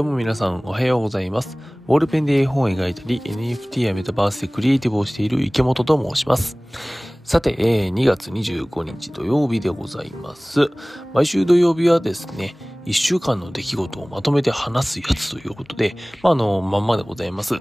どうも皆さんおはようございます。ボールペンで絵本を描いたり、NFT やメタバースでクリエイティブをしている池本と申します。さて、え、2月25日土曜日でございます。毎週土曜日はですね、1週間の出来事をまとめて話すやつということで、まあ、あの、まんまでございます。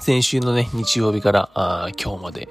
先週のね、日曜日からあ今日まで、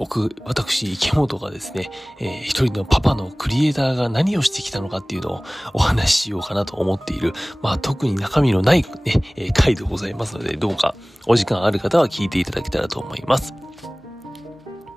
僕、私、池本がですね、えー、一人のパパのクリエイターが何をしてきたのかっていうのをお話ししようかなと思っている、まあ特に中身のないね、えー、回でございますので、どうかお時間ある方は聞いていただけたらと思います。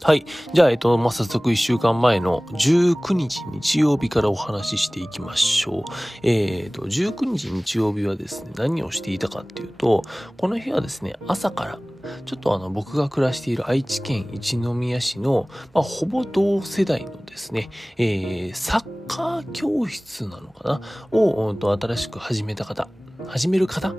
はい。じゃあ、えっと、まあ、早速一週間前の19日日曜日からお話ししていきましょう。えっ、ー、と、19日日曜日はですね、何をしていたかっていうと、この日はですね、朝から、ちょっとあの、僕が暮らしている愛知県一宮市の、まあ、ほぼ同世代のですね、えー、サッカー教室なのかな？を、新しく始めた方、始める方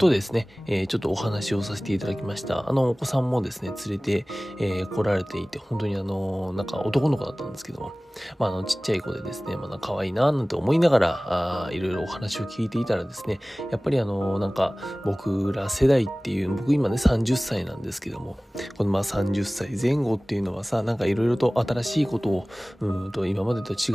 とですね、えー、ちょっとお話をさせていただきました。あの、お子さんもですね、連れて、えー、来られていて、本当にあの、なんか男の子だったんですけども、まあ、あの、ちっちゃい子でですね、まだ可愛いな、なんて思いながら、あいろいろお話を聞いていたらですね、やっぱりあの、なんか、僕ら世代っていう、僕今ね、30歳なんですけども、このまあ30歳前後っていうのはさ、なんかいろいろと新しいことを、うんと、今までと違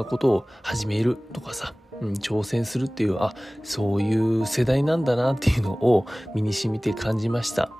うことを始めるとかさ、うん、挑戦するっていうあそういう世代なんだなっていうのを身に染みて感じました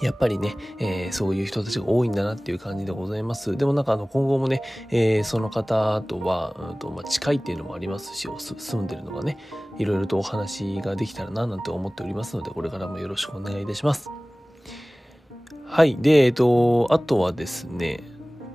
やっぱりね、えー、そういう人たちが多いんだなっていう感じでございます。でもなんかあの今後もね、えー、その方とは、うんとまあ、近いっていうのもありますし、住んでるのがね、いろいろとお話ができたらななんて思っておりますので、これからもよろしくお願いいたします。はい。で、えっと、あとはですね、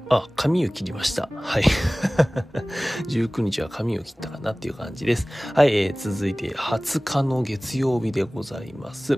あ、髪を切りました。はい。19日は髪を切ったかなっていう感じです。はい、えー、続いて20日の月曜日でございます。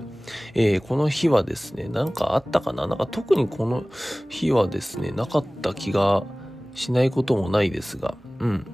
えー、この日はですね、なんかあったかな？なんか特にこの日はですね、なかった気がしないこともないですが、うん。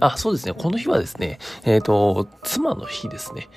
あ、そうですね。この日はですね、えっ、ー、と、妻の日ですね。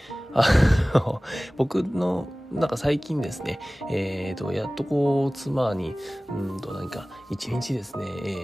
僕の、なんか最近ですね、えっ、ー、と、やっとこう、妻に、うんと、何か、一日ですね、え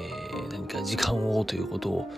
ー、何か時間をということを、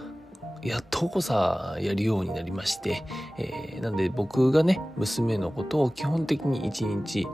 やっとこさ、やるようになりまして、えー、なんで僕がね、娘のことを基本的に一日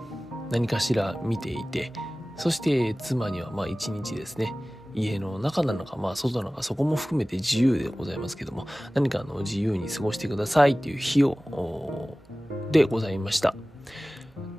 何かしら見ていて、そして妻にはまあ一日ですね、家の中なのか、まあ外なのか、そこも含めて自由でございますけども、何かあの自由に過ごしてくださいっていう日を、でございました。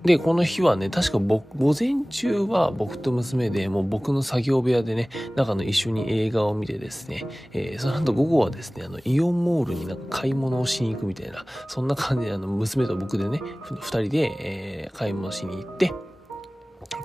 で、この日はね、確か僕、午前中は僕と娘で、もう僕の作業部屋でね、中の一緒に映画を見てですね、えー、その後午後はですね、あの、イオンモールになんか買い物をしに行くみたいな、そんな感じで、あの、娘と僕でね、二人で、えー、買い物しに行って、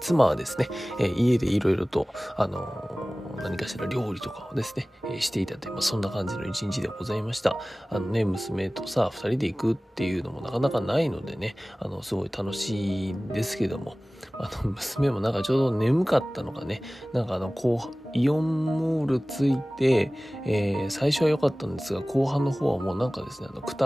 妻はですね、え、家でいろいろと、あの何かしら料理とかをですね、え、していたという、まあ、そんな感じの一日でございました。あのね、娘とさ、二人で行くっていうのもなかなかないのでね、あの、すごい楽しいんですけども、あの、娘もなんかちょうど眠かったのかね、なんかあの、こう、イオンモールついて、えー、最初は良かったんですが、後半の方はもうなんかですね、あの、くた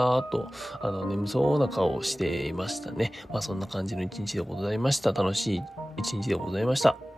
ーっと、あの、眠そうな顔をしていましたね。まあ、そんな感じの一日でございました。楽しい一日でございました。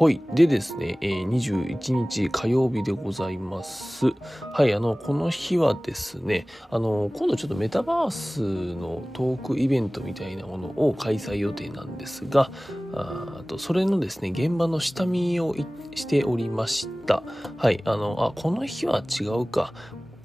はい。でですね、えー、21日火曜日でございます。はい。あの、この日はですね、あの、今度ちょっとメタバースのトークイベントみたいなものを開催予定なんですが、あと、それのですね、現場の下見をしておりました。はい。あの、あ、この日は違うか。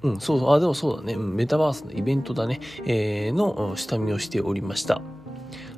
うん、そうそう、あ、でもそうだね。うん、メタバースのイベントだね。えー、の下見をしておりました。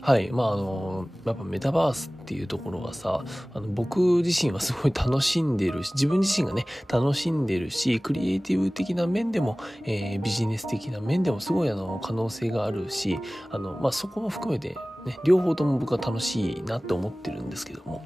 はい。まあ、あの、やっぱメタバースっていうところはさ、あの僕自身はすごい楽しんでるし、自分自身がね、楽しんでるし、クリエイティブ的な面でも、えー、ビジネス的な面でもすごいあの、可能性があるし、あの、まあ、そこも含めて、ね、両方とも僕は楽しいなって思ってるんですけども。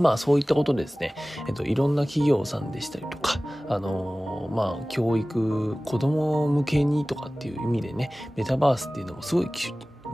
まあそういったことですね、えっと、いろんな企業さんでしたりとか、あのー、まあ教育、子供向けにとかっていう意味でね、メタバースっていうのもすごい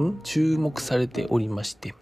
ん？注目されておりまして、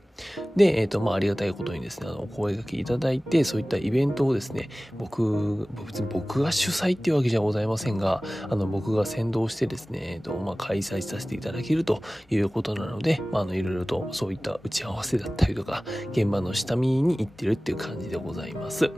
で、えっ、ー、と、まあ、ありがたいことにですね、あの、お声掛けいただいて、そういったイベントをですね、僕、別に僕が主催っていうわけじゃございませんが、あの、僕が先導してですね、え、ー、と、まあ、開催させていただけるということなので、まあ、あの、いろいろとそういった打ち合わせだったりとか、現場の下見に行ってるっていう感じでございます。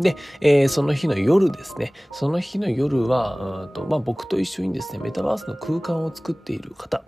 で、えー、その日の夜ですね、その日の夜は、うんとまあ、僕と一緒にですね、メタバースの空間を作っている方、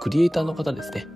クリエイターの方ですね、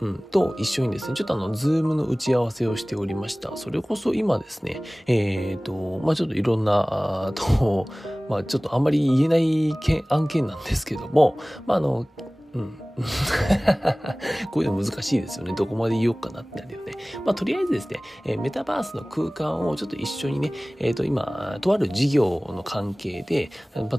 うん、と一緒にですね、ちょっとあの、ズームの打ち合わせをしておりました。それこそ今ですね、えっ、ー、と、まあちょっといろんな、あと、まあちょっとあんまり言えない案件なんですけども、まああの、うん。こういうの難しいですよね。どこまで言おうかなってなるよね。まあ、とりあえずですね、え、メタバースの空間をちょっと一緒にね、えっ、ー、と、今、とある事業の関係で、まあ、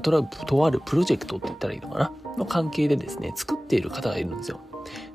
とあるプロジェクトって言ったらいいのかな？の関係でですね、作っている方がいるんですよ。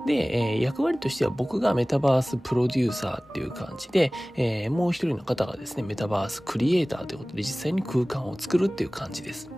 で、えー、役割としては僕がメタバースプロデューサーっていう感じで、えー、もう一人の方がですね、メタバースクリエイターということで実際に空間を作るっていう感じです。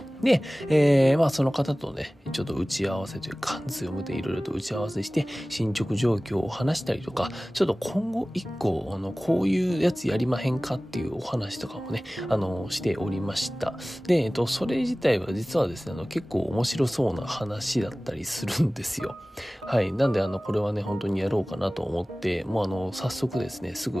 で、えー、まあその方とね、ちょっと打ち合わせというか、 Zoom でいろいろと打ち合わせして、進捗状況を話したりとか、ちょっと今後一個、あの、こういうやつやりまへんかっていうお話とかもね、あの、しておりました。で、えっと、それ自体は実はですね、あの、結構面白そうな話だったりするんですよ。はい。なんで、あの、これはね、本当にやろうかなと思って、もうあの、早速ですね、すぐ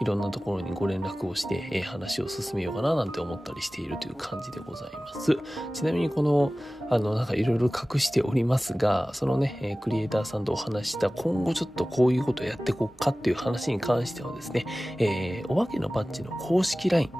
いろんなところにご連絡をして、えー、話を進めようかななんて思ったりしているという感じでございます。ちなみにこの、あの、なんかいろいろ隠しておりますが、そのね、えクリエイターさんとお話した今後ちょっとこういうことをやってこっかっていう話に関してはですね、えー、お化けのバッジの公式 LINE、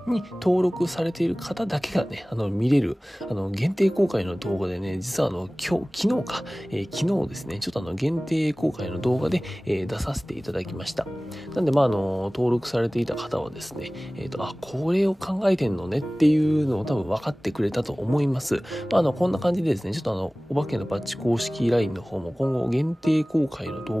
に登録されている方だけがね、あの、見れる、あの、限定公開の動画でね、実はあの、今日、昨日か、えー、昨日ですね、ちょっとあの、限定公開の動画で、えー、出させていただきました。なんで、まあ、あの、登録されていた方はですね、えっ、ー、と、あ、これを考えてんのねっていうのを多分分かってくれたと思います。まあ、あの、こんな感じでですね、ちょっとあの、お化けのバッチ公式 LINE の方も今後限定公開の動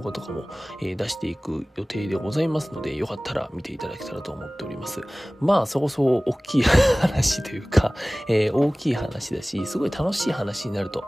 画とかも、え出していく予定でございますので、よかったら見ていただけたらと思っております。まあ、そこそこ大きい話というか、えー、大きい話だし、すごい楽しい話になると、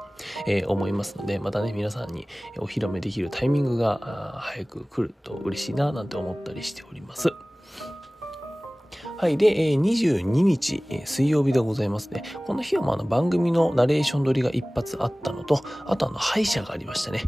えー、思いますので、またね、皆さんにお披露目できるタイミングが早く来ると嬉しいな、なんて思ったりしております。はい。で、22日、水曜日でございますね。この日はまあの番組のナレーション撮りが一発あったのと、あとあの歯医者がありましたね。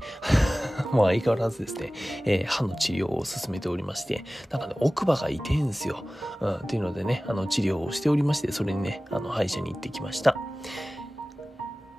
もう相変わらずですね、えー、歯の治療を進めておりまして、なんかね、奥歯が痛いんですよ。うん、っていうのでね、あの治療をしておりまして、それにね、あの歯医者に行ってきました。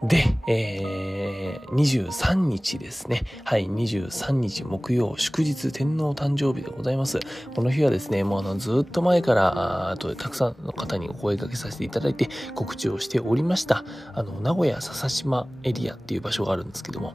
で、えー、23日ですね。はい、23日木曜、祝日天皇誕生日でございます。この日はですね、もうあのずっと前から、あとたくさんの方にお声掛けさせていただいて告知をしておりました。あの、名古屋笹島エリアっていう場所があるんですけども、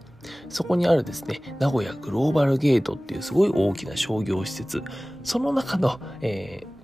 そこにあるですね、名古屋グローバルゲートっていうすごい大きな商業施設、その中の、えー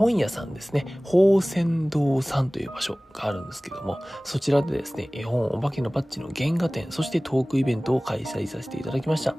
本屋さんですね、宝泉堂さんという場所があるんですけども、そちらでですね、絵本お化けのバッジの原画展、そしてトークイベントを開催させていただきました。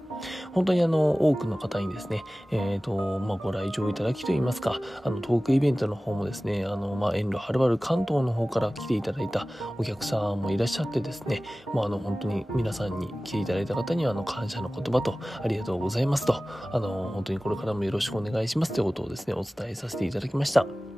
本当にあの、多くの方にですね、えっ、ー、と、まあ、ご来場いただきといいますか、あの、トークイベントの方もですね、あの、まあ、遠路はるばる関東の方から来ていただいたお客さんもいらっしゃってですね、まあ、あの、本当に皆さんに来ていただいた方には、あの、感謝の言葉と、ありがとうございますと、あの、本当にこれからもよろしくお願いしますということをですね、お伝えさせていただきました。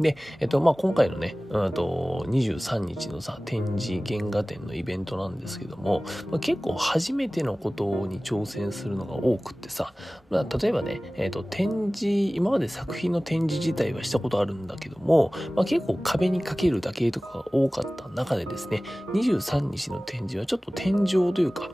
で、えっと、まあ、今回のね、うんと、23日のさ、展示原画展のイベントなんですけども、まあ、結構初めてのことに挑戦するのが多くってさ、まあ、例えばね、えっと、展示、今まで作品の展示自体はしたことあるんだけども、まあ、結構壁にかけるだけとかが多かった中でですね、23日の展示はちょっと天井というか、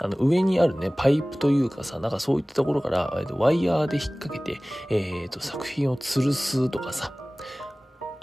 あの、上にあるね、パイプというかさ、なんかそういったところから、ワイヤーで引っ掛けて、えっと、作品を吊るすとかさ、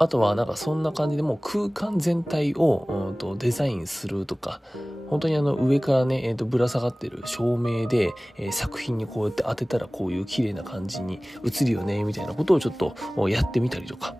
あとはなんかそんな感じでもう空間全体を、うん、とデザインするとか本当にあの上からね、えー、とぶら下がってる照明で、えー、作品にこうやって当てたらこういう綺麗な感じに映るよねみたいなことをちょっとやってみたりとか。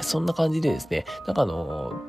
そんな感じでですねなんかあの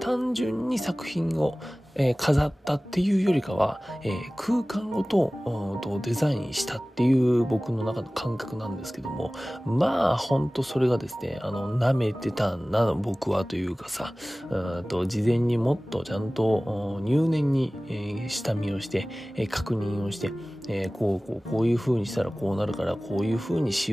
単純に作品をえー、飾ったっていうよりかは、えー、空間ごととデザインしたっていう僕の中の感覚なんですけどもまあほんとそれがですねあの舐めてたんだ僕はというかさうんと事前にもっとちゃんと入念に、えー、下見をして、えー、確認をして、えー、こうこうこういう風にしたらこうなるからこういう風にし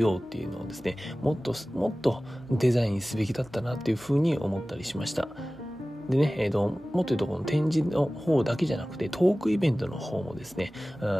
ようっていうのをですねもっともっとデザインすべきだったなっていう風に思ったりしました。でね、えーと、もっと言うとこの展示の方だけじゃなくてトークイベントの方もですね、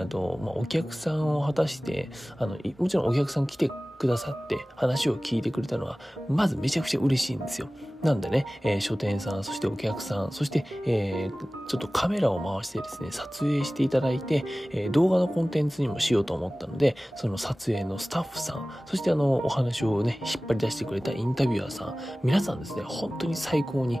とまあ、お客さんを果たしてあのもちろんお客さん来てくださって話を聞いてくれたのはまずめちゃくちゃ嬉しいんですよ。なんでね、えー、書店さん、そしてお客さん、そして、えー、ちょっとカメラを回してですね、撮影していただいて、えー、動画のコンテンツにもしようと思ったので、その撮影のスタッフさん、そしてあの、お話をね、引っ張り出してくれたインタビュアーさん、皆さんですね、本当に最高に、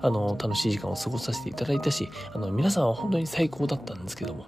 あの、楽しい時間を過ごさせていただいたし、あの、皆さんは本当に最高だったんですけども、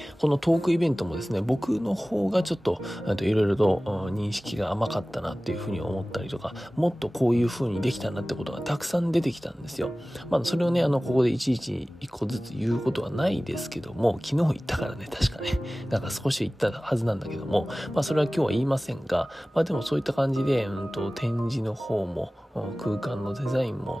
このトークイベントもですね、僕の方がちょっと、いろいろと認識が甘かったなっていうふうに思ったりとか、もっとこういうふうにできたなってことがたくさん出てきたんですよ。まあ、それをね、あの、ここでいちいち一個ずつ言うことはないですけども、昨日言ったからね、確かね、なんか少し言ったはずなんだけども、まあ、それは今日は言いませんが、まあ、でもそういった感じで、うんと、展示の方も、空間のデザインも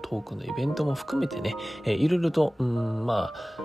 トークのイベントも含めてね、いろいろと、うん、まあ、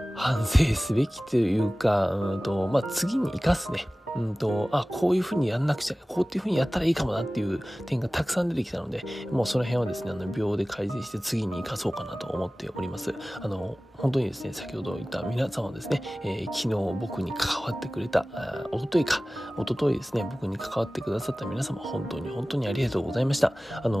反省すべきというか、うんとまあ、次に生かすね。うんと、あ、こういうふうにやんなくちゃ、こうっていうふうにやったらいいかもなっていう点がたくさん出てきたので、もうその辺はですね、あの、秒で改善して次に生かそうかなと思っております。あの、本当にですね、先ほど言った皆様ですね、えー、昨日僕に関わってくれた、あおとといか、おとといですね、僕に関わってくださった皆様、本当に本当にありがとうございました。あの、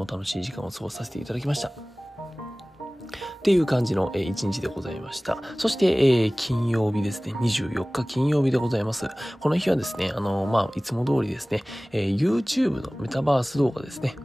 楽しい時間を過ごさせていただきました。っていう感じの、一日でございました。そして、えー、金曜日ですね、24日金曜日でございます。この日はですね、あの、まあ、いつも通りですね、えー、YouTube のメタバース動画ですね、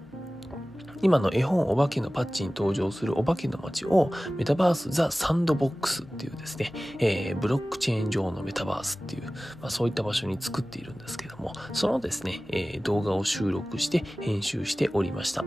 今の絵本お化けのパッチに登場するお化けの街をメタバースザ・サンドボックスっていうですね、えー、ブロックチェーン上のメタバースっていう、まあ、そういった場所に作っているんですけども、そのですね、えー、動画を収録して編集しておりました。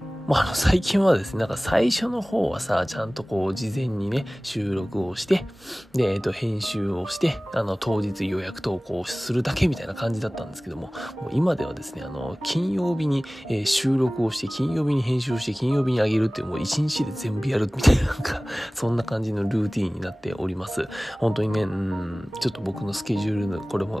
もうあの最近はですね、なんか最初の方はさ、ちゃんとこう事前にね、収録をして、で、えっと、編集をして、あの、当日予約投稿するだけみたいな感じだったんですけども、もう今ではですね、あの、金曜日に、えー、収録をして、金曜日に編集をして、金曜日に上げるっていう、もう一日で全部やるみたいな、なんか、そんな感じのルーティンになっております。本当にね、うん、ちょっと僕のスケジュールの、これも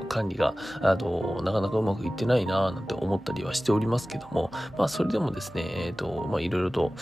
管理が、あと、なかなかうまくいってないなぁなんて思ったりはしておりますけども、まあ、それでもですね、えっ、ー、と、まあ、いろいろと、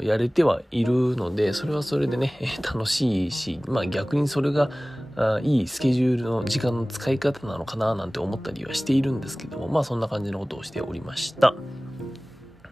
やれてはいるので、それはそれでね、楽しいし、まあ逆にそれが、あいいスケジュールの時間の使い方なのかななんて思ったりはしているんですけども、まあそんな感じのことをしておりました。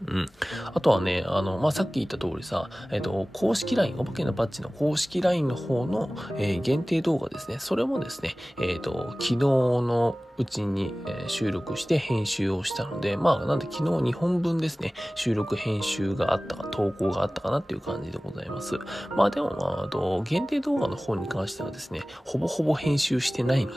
うん。あとはね、あの、まあ、さっき言った通りさ、えっ、と、公式 LINE、お化けのパッチの公式 LINE の方の、えー、限定動画ですね。それもですね、えっ、ー、と、昨日のうちに、え収録して編集をしたので、まあ、なんで昨日2本分ですね、収録編集があったか、投稿があったかなっていう感じでございます。まあでも、まあ、あと、限定動画の方に関してはですね、ほぼほぼ編集してないの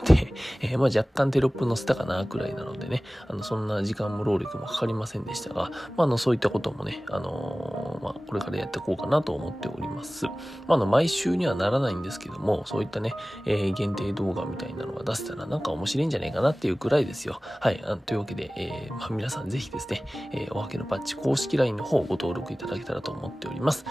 で、え、まあ若干テロップ載せたかな、くらいなのでね、あの、そんな時間も労力もかかりませんでしたが、まあ、あの、そういったこともね、あのー、まあ、これからやっていこうかなと思っております。まあ、あの、毎週にはならないんですけども、そういったね、えー、限定動画みたいなのが出せたらなんか面白いんじゃないかなっていうくらいですよ。はい。あというわけで、えー、まあ、皆さんぜひですね、えー、おはけのパッチ公式 LINE の方をご登録いただけたらと思っております。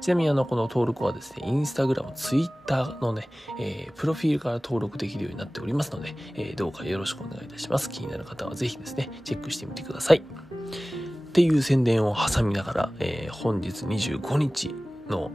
ちなみにあの、この登録はですね、インスタグラム、ツイッターのね、えー、プロフィールから登録できるようになっておりますので、えー、どうかよろしくお願いいたします。気になる方はぜひですね、チェックしてみてください。っていう宣伝を挟みながら、えー、本日25日の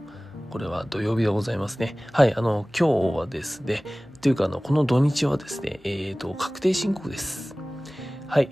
これは土曜日でございますね。はい、あの、今日はですね、というか、あの、この土日はですね、えっ、ー、と、確定申告です。はい。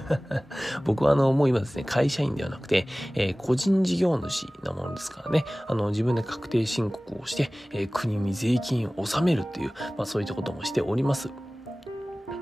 僕はあの、もう今ですね、会社員ではなくて、えー、個人事業主なものですからね、あの、自分で確定申告をして、えー、国に税金を納めるっていう、まあそういったこともしております。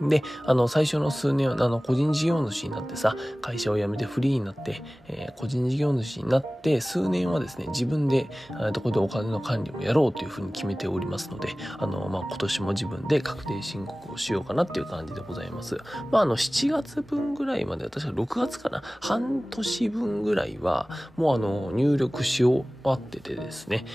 で、あの、最初の数年、あの、個人事業主になってさ、会社を辞めてフリーになって、えー、個人事業主になって、数年はですね、自分で、どこでお金の管理もやろうというふうに決めておりますので、あの、まあ、今年も自分で確定申告をしようかなっていう感じでございます。まあ、あの、7月分ぐらいまで、確か6月かな、半年分ぐらいは、もうあの、入力し終わっててですね、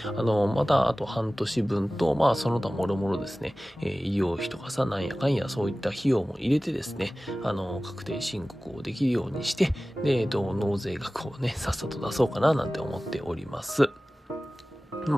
あの、またあと半年分と、まあ、その他もろもろですね、えー、医療費とかさ、なんやかんや、そういった費用も入れてですね、あの、確定申告をできるようにして、で、えっと、納税額をね、さっさと出そうかななんて思っております。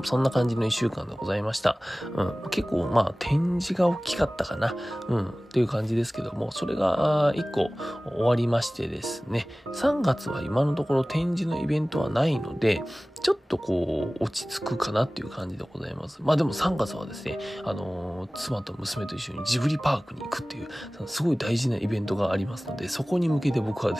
そんな感じの一週間でございました。うん、結構、まあ、展示が大きかったかな。うん、っていう感じですけども、それが1個終わりましてですね、3月は今のところ展示のイベントはないので、ちょっとこう、落ち着くかなっていう感じでございます。まあでも3月はですね、あのー、妻と娘と一緒にジブリパークに行くっていう、すごい大事なイベントがありますので、そこに向けて僕はで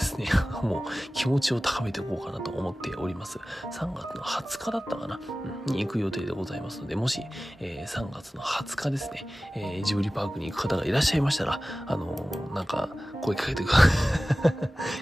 すね、もう気持ちを高めていこうかなと思っております。3月の20日だったかな、うん、に行く予定でございますので、もし、えー、3月の20日ですね、えー、ジブリパークに行く方がいらっしゃいましたら、あのー、なんか、声かけてください。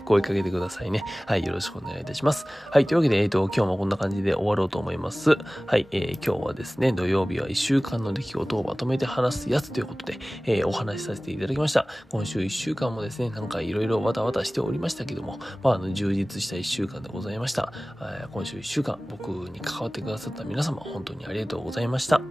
声かけてくださいね。はい、よろしくお願いいたします。はい、というわけで、えっ、ー、と、今日もこんな感じ感じで終わろうと思います。はい、えー、今日はですね、土曜日は1週間の出来事をまとめて話すやつということで、えー、お話しさせていただきました。今週1週間もですね、なんかいろいろわたわたしておりましたけども、まあ、あの、充実した1週間でございました。えー、今週1週間、僕に関わってくださった皆様、本当にありがとうございました。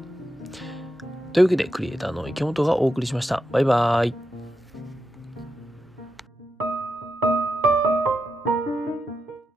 というわけで、クリエイターの池本がお送りしました。バイバーイ。